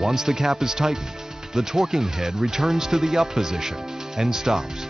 Once the cap is tightened, the torquing head returns to the up position and stops.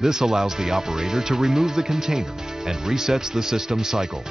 This allows the operator to remove the container and resets the system cycle.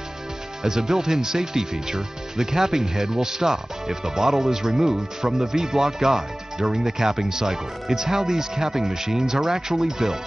As a built-in safety feature, the capping head will stop if the bottle is removed from the V-block guide during the capping cycle. It's how these capping machines are actually built.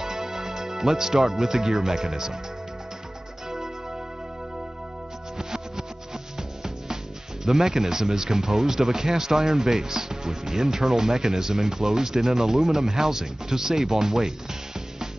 Let's start with the gear mechanism. The mechanism is composed of a cast iron base with the internal mechanism enclosed in an aluminum housing to save on weight.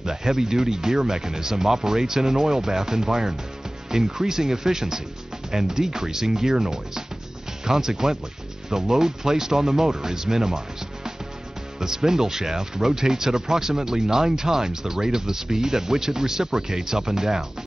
The heavy-duty gear mechanism operates in an oil bath environment, increasing efficiency and decreasing gear noise. Consequently, the load placed on the motor is minimized. The spindle shaft rotates at approximately nine times the rate of the speed at which it reciprocates up and down.